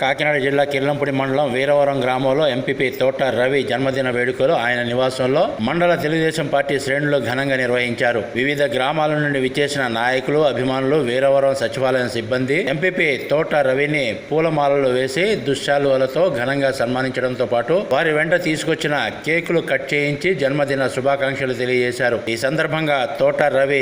కాకినాడ జిల్లా కిర్లంపూడి మండలం వీరవరం గ్రామంలో ఎంపీపీ తోట రవి జన్మదిన వేడుకలు ఆయన నివాసంలో మండల తెలుగుదేశం పార్టీ శ్రేణులు ఘనంగా నిర్వహించారు. వివిధ గ్రామాల నుండి విచ్చేసిన నాయకులు అభిమానులు వీరవరం సచివాలయం సిబ్బంది ఎంపీపీ తోట రవిని పూలమాలలు వేసి దుశ్శాలువలతో ఘనంగా సన్మానించడంతో పాటు వారి వెంట తీసుకొచ్చిన కేకులు కట్ చేయించి జన్మదిన శుభాకాంక్షలు తెలియజేశారు. ఈ సందర్భంగా తోట రవి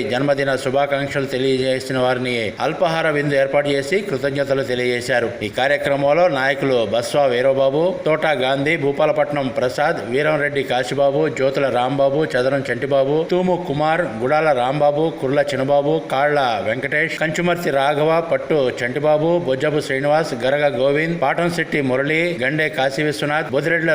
జన్మదిన శుభాకాంక్షలు తెలియజేసిన వారిని అల్పాహార విందు ఏర్పాటు చేసి కృతజ్ఞతలు తెలియజేశారు. ఈ కార్యక్రమం కార్యక్రమంలో నాయకులు బస్వా వీరబాబు తోటా గాంధీ భూపాలపట్నం ప్రసాద్ వీరంరెడ్డి కాశీబాబు జ్యోతుల రాంబాబు చదరం చంటిబాబు తూము కుమార్ గుడాల రాంబాబు కుర్ల చినబాబు కాళ్ళ వెంకటేష్ కంచుమర్తి రాఘవ పట్టు చంటిబాబు బొజ్జపు శ్రీనివాస్ గరగ గోవింద్ పాటంశెట్టి మురళి గండే కాశీ విశ్వనాథ్ బొదిరెడ్ల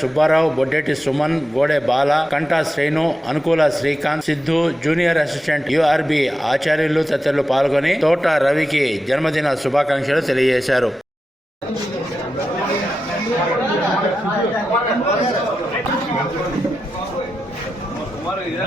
సుబ్బారావు బొడ్డెట్టి సుమన్ గోడే బాల కంటా శ్రేణు అనుకూల Srikanth Siddhu junior assistant URB Acharyulu తదితరులు పాల్గొని తోట రవికి జన్మదిన శుభాకాంక్షలు తెలియజేశారు.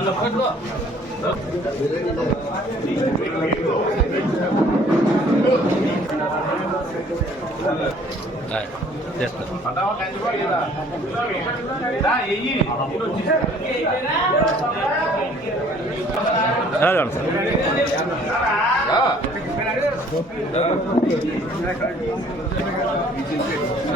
Sir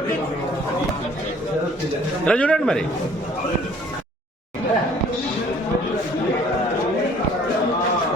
Thank you. ఇలా చూడండి మరి.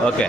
ఓకే.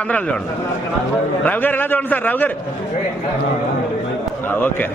ఆంధ్రాలో చూడండి రవి గారు ఎలా చూడండి సార్? రవి గారు. ఓకే.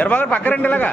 ఎర్రబాబు పక్క రండి ఇలాగా.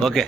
ఓకే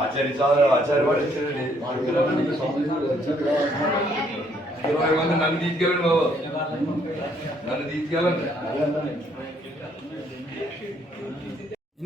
ఆచార్య ఆచార్య వాడు ఇరవై మంది నన్ను తీసుకెళ్ళండి బాబు. నన్ను తీసుకెళ్ళండి.